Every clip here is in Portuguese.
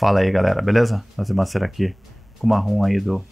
Fala aí galera, beleza? Nós vamos ser aqui com uma run aí do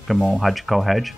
Pokémon Radical Red.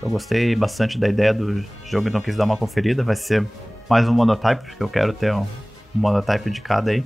Eu gostei bastante da ideia do jogo, então quis dar uma conferida. Vai ser mais um monotype, porque eu quero ter um, monotype de cada aí.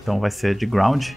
Então vai ser de Ground.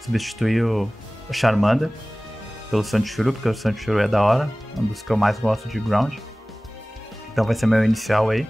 Substituir o, o Charmander pelo Sandshrew, porque o Sandshrew é da hora. Um dos que eu mais gosto de Ground. Então vai ser meu inicial aí.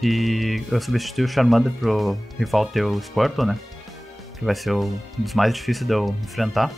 E eu substituí o Charmander pro rival ter o Squirtle, né? Que vai ser um dos mais difíceis de eu enfrentar.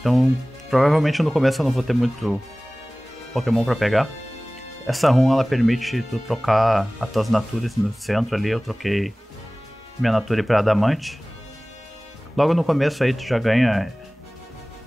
Então, provavelmente no começo eu não vou ter muito Pokémon para pegar. Essa run ela permite tu trocar as tuas Natures no centro ali, eu troquei minha Nature para Adamante. Logo no começo aí tu já ganha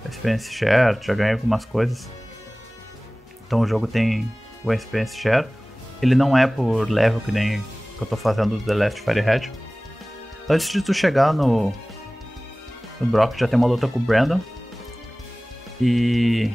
Experience Share, tu já ganha algumas coisas. Então o jogo tem o Experience Share. Ele não é por level que nem que eu tô fazendo do The Last Fire Red. Antes de tu chegar no, no Brock, já tem uma luta com o Brandon. E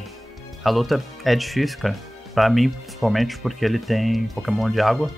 a luta é difícil, cara. Pra mim, principalmente, porque ele tem Pokémon de água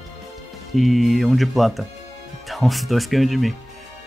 e um de planta. Então os dois ganham de mim.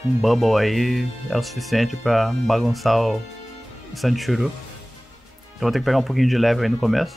Um Bubble aí é o suficiente pra bagunçar o, o Sandshuru. Então vou ter que pegar um pouquinho de level aí no começo.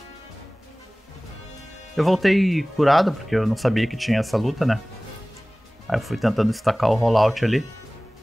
Eu voltei curado, porque eu não sabia que tinha essa luta, né? Aí eu fui tentando destacar o rollout ali.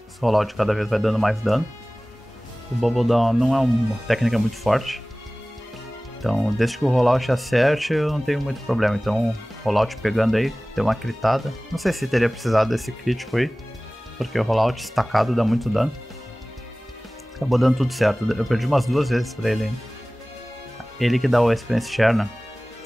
Esse rollout cada vez vai dando mais dano. O Bubble Down não é uma técnica muito forte. Então, desde que o rollout acerte, eu não tenho muito problema. Então, rollout pegando aí, deu uma critada. Não sei se teria precisado desse crítico aí, porque o rollout estacado dá muito dano. Acabou dando tudo certo. Eu perdi umas duas vezes pra ele. Ele que dá o Experience Share, né?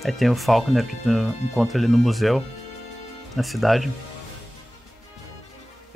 Aí tem o Falconer que tu encontra ele no museu, na cidade.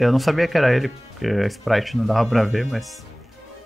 Eu não sabia que era ele, porque a sprite não dava pra ver, mas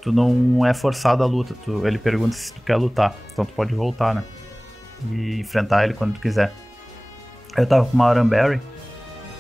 tu não é forçado a luta. Tu, ele pergunta se tu quer lutar, então tu pode voltar, né? E enfrentar ele quando tu quiser. Eu tava com uma Aramberry,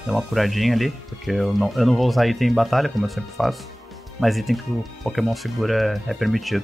deu uma curadinha ali, porque eu não, eu não vou usar item em batalha, como eu sempre faço, mas item que o Pokémon segura é, é permitido.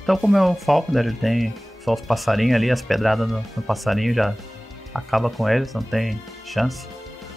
Então, como é o Falconer, ele tem só os passarinhos ali, as pedradas no, no passarinho já acaba com eles, não tem chance.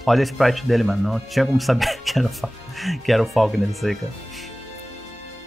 Olha o sprite dele, mano. Não tinha como saber que era, que era o Falconer isso aí, cara.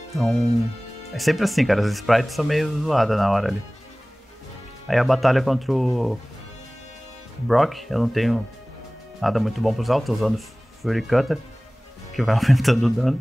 Então. É sempre assim, cara. As sprites são meio zoadas na hora ali. Aí a batalha contra o Brock, eu não tenho nada muito bom pra usar, eu tô usando Fury Cutter, que vai aumentando o dano.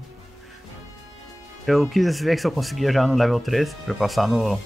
Eu quis ver se eu conseguia já no level 13, pra passar no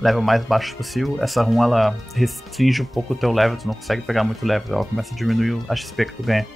level mais baixo possível. Essa run ela restringe um pouco o teu level, tu não consegue pegar muito level, ela começa a diminuir a XP que tu ganha.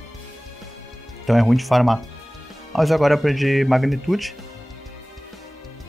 Então é ruim de farmar. Mas agora eu aprendi magnitude.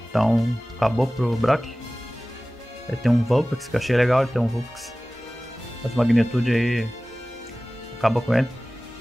Então acabou pro Brock. Ele tem um Vulpix que eu achei legal, ele tem um Vulpix. As magnitude aí acaba com ele.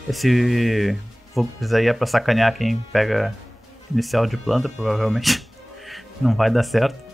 Esse Vulpix aí é pra sacanear quem pega inicial de planta, provavelmente. Não vai dar certo.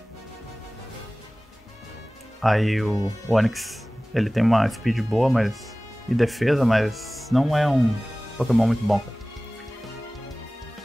Aí o, Onix, ele tem uma speed boa, mas e defesa, mas não é um Pokémon muito bom, cara.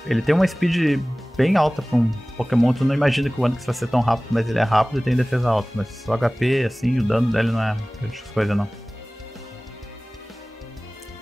Ele tem uma speed bem alta para um Pokémon, tu não imagina que o Onix vai ser tão rápido, mas ele é rápido e tem defesa alta, mas o HP, assim, o dano dele não é grande coisa não.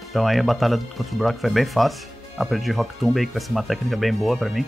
Então aí a batalha contra o Brock foi bem fácil. Aprendi Rock Tomb aí, que vai ser uma técnica bem boa para mim.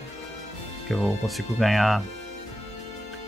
Que eu consigo ganhar...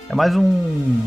É mais um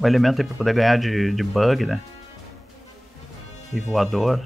um elemento aí pra poder ganhar de, de bug, né? E voador.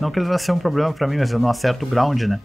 Não que ele vai ser um problema pra mim, mas eu não acerto o ground, né?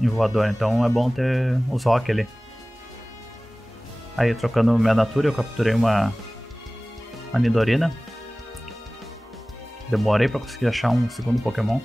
Em voador, então é bom ter os rock ali. Aí trocando minha natura, eu capturei uma, uma Nidorina. Demorei pra conseguir achar um segundo Pokémon.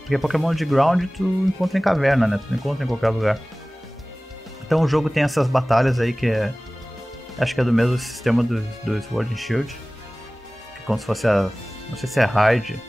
Porque Pokémon de ground tu encontra em caverna, né? Tu não encontra em qualquer lugar. Então o jogo tem essas batalhas aí que é Acho que é do mesmo sistema do, do Sword and Shield. Que é como se fosse a. Não sei se é Raid,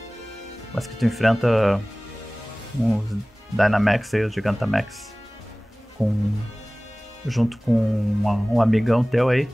mas que tu enfrenta uns Dynamax aí, os Gigantamax. Com. Junto com uma, um amigão teu aí.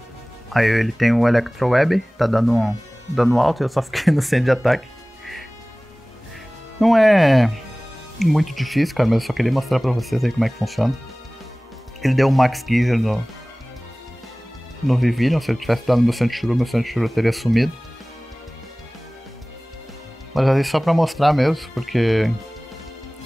Aí ele tem o Electro Web, tá dando um dano alto e eu só fiquei no centro de ataque. Não é muito difícil, cara, mas eu só queria mostrar pra vocês aí como é que funciona. Ele deu um Max Geyser no, no Vivillon. Se ele tivesse dado meu Sandshrew, meu Sandshrew teria sumido. Mas aí só pra mostrar mesmo, porque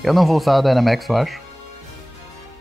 Eu não vou usar a Dynamax, eu acho.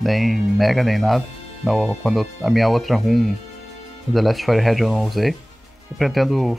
Nem Mega, nem nada. Não, quando eu, a minha outra run, The Last Firehead, eu não usei. Eu pretendo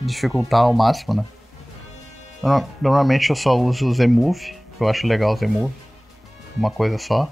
dificultar ao máximo, né? Normalmente eu só uso o Z-Move, que eu acho legal o Z-Move. Uma coisa só.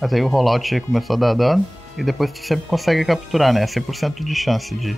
Mas aí o rollout começou a dar dano. E depois tu sempre consegue capturar, né? É 100% de chance de,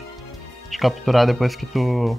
de capturar depois que tu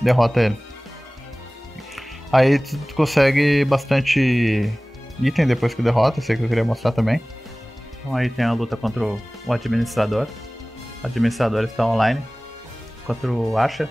derrota ele. Aí tu, tu consegue bastante item depois que derrota, sei que eu queria mostrar também. Então aí tem a luta contra o administrador. O administrador está online contra o Asher.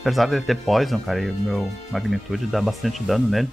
Apesar dele ter poison, cara, e o meu magnitude dá bastante dano nele.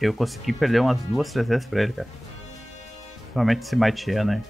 Eu consegui perder umas duas, três vezes pra ele, cara. Principalmente esse Mightian, né?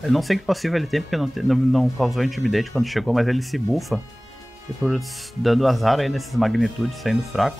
Eu não sei que possível ele tem, porque não, não, não causou intimidate quando chegou, mas ele se bufa. E por dando azar aí nesses magnitudes saindo fraco,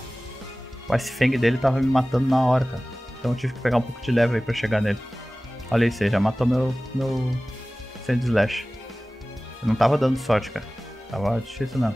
o Ice Fang dele tava me matando na hora, cara. Então eu tive que pegar um pouco de level aí pra chegar nele. Olha isso aí, já matou meu, meu Sand Slash. Eu não tava dando sorte, cara. Tava difícil não.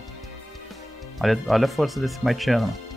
Olha, olha a força desse Mightiano, mano.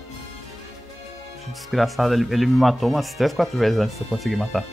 Desgraçado, ele, ele me matou umas 3, 4 vezes antes de eu conseguir matar.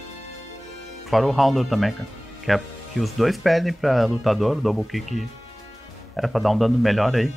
Fora o Houndor também, cara. Que, é, que os dois pedem pra lutador, o Double Kick era pra dar um dano melhor aí.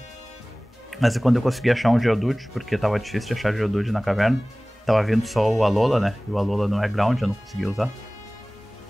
Mas é quando eu consegui achar um Geodude, porque tava difícil de achar Geodude na caverna, tava vindo só o Alola, né? E o Alola não é ground, eu não consegui usar.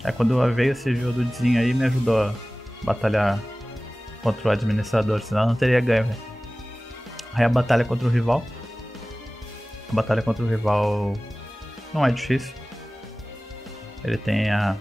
Aí quando veio esse Geodudezinho aí, me ajudou a batalhar contra o administrador, senão eu não teria ganho, velho. Aí a batalha contra o rival. A batalha contra o rival não é difícil. Ele tem a,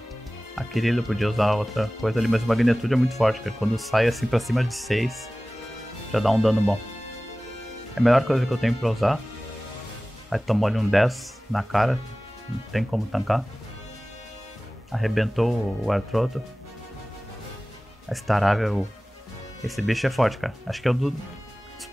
a podia usar outra coisa ali, mas o magnitude é muito forte, cara. Quando sai assim pra cima de 6, já dá um dano bom. É a melhor coisa que eu tenho pra usar. Aí tomou ali um 10 na cara, não tem como tancar. Arrebentou o Artroto. A Staravia, esse bicho é forte, cara. Acho que é o do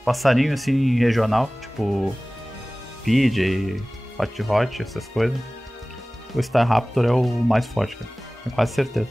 passarinho assim regional, tipo PJ, Hot Hot, essas coisas. O Staraptor é o mais forte, cara. Tenho quase certeza.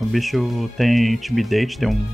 O bicho tem Intimidate, tem um.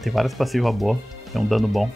Tem várias passivas boas, tem um dano bom.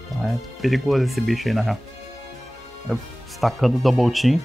Então é perigoso esse bicho aí na real. Eu, estacando o Double Team.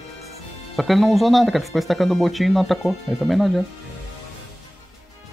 Só que ele não usou nada, cara. Ficou estacando o Double Team e não atacou. Aí também não adianta.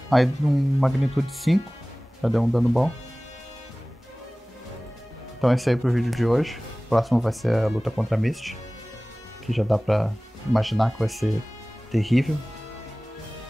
Aí um magnitude 5, já deu um dano bom. Então é isso aí pro vídeo de hoje. O próximo vai ser a luta contra a Mist. Que já dá pra imaginar que vai ser terrível.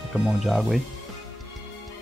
Pokémon de água aí.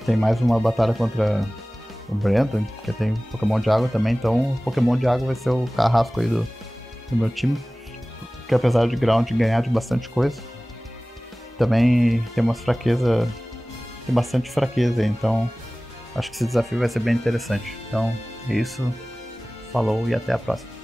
Tem mais uma batalha contra o Brandon, que tem Pokémon de água também. Então o Pokémon de água vai ser o carrasco aí do, do meu time. Que apesar de Ground ganhar de bastante coisa, também tem umas fraquezas tem bastante fraqueza, então acho que esse desafio vai ser bem interessante. Então é isso, falou e até a próxima.